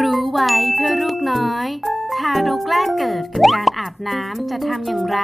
รู้ไว้เพื่อลูกน้อย ทารกแรกเกิดกับการอาบน้ำจะทำอย่างไร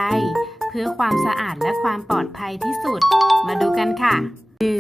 เพื่อความสะอาดและความปลอดภัยที่สุด มาดูกันค่ะ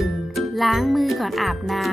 1. ล้างมือก่อนอาบน้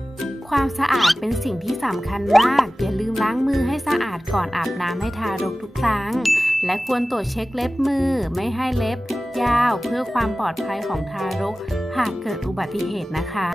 ำความสะอาดเป็นสิ่งที่สำคัญมาก อย่าลืมล้างมือให้สะอาดก่อนอาบน้ำให้ทารกทุกครั้ง และควรตรวจเช็คเล็บมือไม่ให้เล็บ ยาวเพื่อความปลอดภัยของทารก หากเกิดอุบัติเหตุนะคะ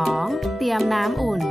2. เตรียมน้ำอุ่น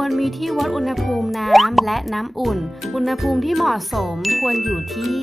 ควรมีที่วัดอุณหภูมิน้ำและน้ำอุ่น อุณหภูมิที่เหมาะสมควรอยู่ที่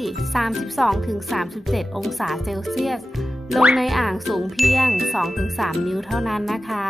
32-37 องศาเซลเซียส ลงในอ่างสูงเพียง 2-3 นิ้วเท่านั้นนะคะ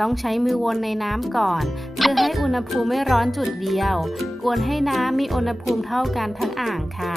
ต้องใช้มือวนในน้ำก่อน เพื่อให้อุณหภูมิไม่ร้อนจุดเดียว กวนให้น้ำมีอุณหภูมิเท่ากันทั้งอ่างค่ะ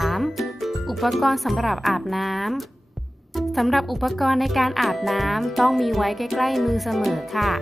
3. อุปกรณ์สำหรับอาบน้ำ สำหรับอุปกรณ์ในการอาบน้ำต้องมีไว้ใกล้ ๆ มือเสมอค่ะ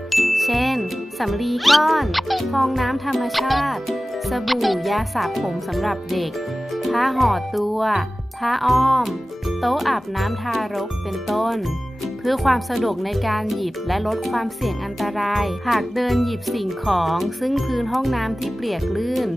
เช่น สำลีก้อน ฟองน้ำธรรมชาติ สบู่ยาสระผมสำหรับเด็ก ผ้าห่อตัว ผ้าอ้อม โต๊ะอาบน้ำทารกเป็นต้น เพื่อความสะดวกในการหยิบและลดความเสี่ยงอันตราย หากเดินหยิบสิ่งของ ซึ่งพื้นห้องน้ำที่เปียกลื่น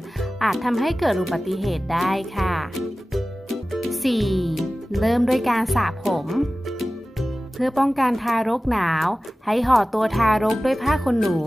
อาจทำให้เกิดอุบัติเหตุได้ค่ะ 4. เริ่มด้วยการสระผม เพื่อป้องกันทารกหนาว ให้ห่อตัวทารกด้วยผ้าขนหนู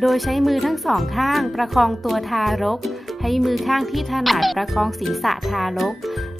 โดยใช้มือทั้งสองข้างประคองตัวทารก ให้มือข้างที่ถนัดประคองศีรษะทารก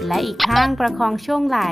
และอีกข้างประคองช่วงไหล่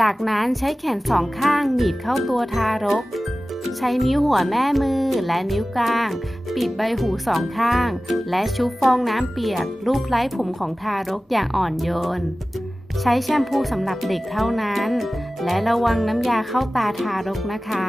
จากนั้นใช้แขนสองข้างหนีบเข้าตัวทารก ใช้นิ้วหัวแม่มือและนิ้วกลาง ปิดใบหูสองข้าง และชุบฟองน้ำเปียกรูปไล้ผมของทารกอย่างอ่อนโยน ใช้แชมพูสำหรับเด็กเท่านั้น และระวังน้ำยาเข้าตาทารกนะคะ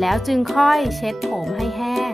แล้วจึงค่อยเช็ดผมให้แห้ง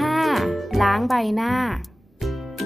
5. ล้างใบหน้า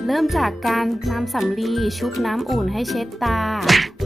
เริ่มจากการนำสำลีชุบน้ำอุ่นให้เช็ดตา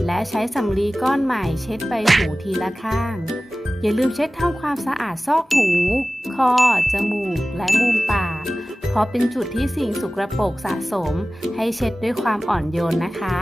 และใช้สำลีก้อนใหม่เช็ดใบหูทีละข้าง อย่าลืมเช็ดทำความสะอาดซอกหู คอ จมูก และมุมปาก ราะเป็นจุดที่สิ่งสุกระปกสะสม ให้เช็ดด้วยความอ่อนโยนนะคะ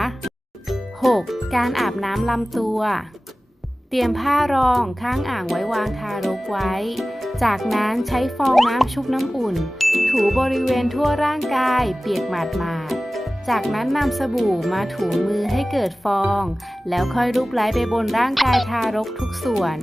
6. การอาบน้ำลำตัว เตรียมผ้ารองข้างอ่างไว้วางทารกไว้ จากนั้นใช้ฟองน้ำชุบน้ำอุ่น ถูบริเวณทั่วร่างกายเปียกหมาดๆจากนั้นนำสบู่มาถูมือให้เกิดฟอง แล้วค่อยลูบไล้ไปบนร่างกายทารกทุกส่วน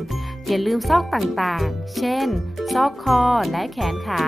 อย่าลืมซอกต่างๆ เช่น ซอกคอและแขนขา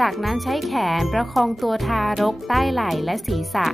จากนั้นใช้แขนประคองตัวทารกใต้ไหล่และศีรษะ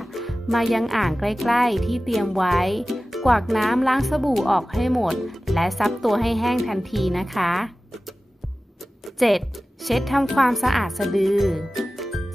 มายังอ่างใกล้ๆที่เตรียมไว้ กวากน้ำล้างสบู่ออกให้หมด และซับตัวให้แห้งทันทีนะคะ 7. เช็ดทำความสะอาดสะดือ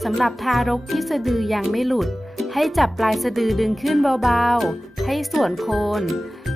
สำหรับทารกที่สะดือยังไม่หลุด ให้จับปลายสะดือดึงขึ้นเบาๆ ให้ส่วนโคน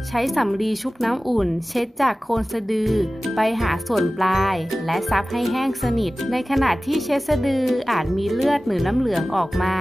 ใช้สำลีชุบน้ำอุ่น เช็ดจากโคนสะดือ ไปหาส่วนปลาย และซับให้แห้งสนิท ในขณะที่เช็ดสะดืออาจมีเลือดหรือน้ำเหลืองออกมา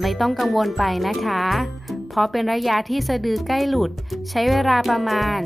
ไม่ต้องกังวลไปนะคะ เพราะเป็นระยะที่สะดือใกล้หลุด ใช้เวลาประมาณ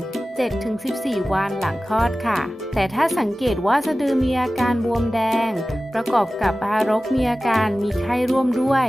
7-14 วันหลังคลอดค่ะ แต่ถ้าสังเกตว่าสะดือมีอาการบวมแดง ประกอบกับทารกมีอาการมีไข้ร่วมด้วย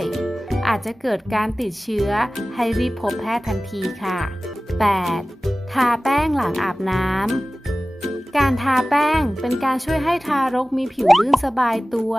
อาจจะเกิดการติดเชื้อให้รีบพบแพทย์ทันทีค่ะ 8. ทาแป้งหลังอาบน้ำ การทาแป้งเป็นการช่วยให้ทารกมีผิวลื่นสบายตัว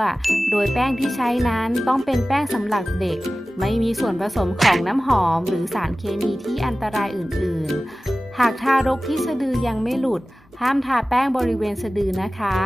โดยแป้งที่ใช้นั้นต้องเป็นแป้งสำหรับเด็ก ไม่มีส่วนผสมของน้ำหอมหรือสารเคมีที่อันตรายอื่น ๆ หากทารกที่สะดือยังไม่หลุด ห้ามทาแป้งบริเวณสะดือนะคะ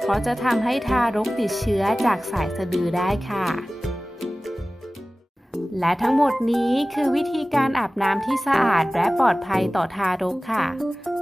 เพราะจะทำให้ทารกติดเชื้อจากสายสะดือได้ค่ะ และทั้งหมดนี้คือวิธีการอาบน้ำที่สะอาดและปลอดภัยต่อทารกค่ะ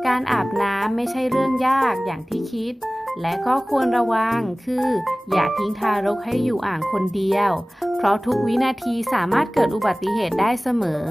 การอาบน้ำไม่ใช่เรื่องยากอย่างที่คิด และก็ควรระวังคือ อย่าทิ้งทารกให้อยู่อ่างคนเดียว เพราะทุกวินาทีสามารถเกิดอุบัติเหตุได้เสมอ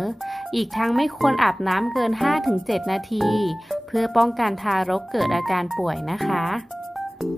อีกทั้งไม่ควรอาบน้ำเกิน 5-7 นาที เพื่อป้องกันทารกเกิดอาการป่วยนะคะ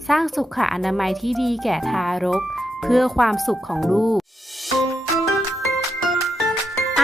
สร้างสุขอนามัยที่ดีแก่ทารก เพื่อความสุขของลูก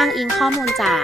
อ้างอิงข้อมูลจาก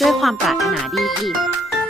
ด้วยความปรารถนาดี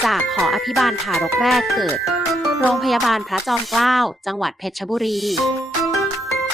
จากขออภิบาลทารกแรกเกิด โรงพยาบาลพระจอมเกล้า จังหวัดเพชรบุรี